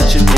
such an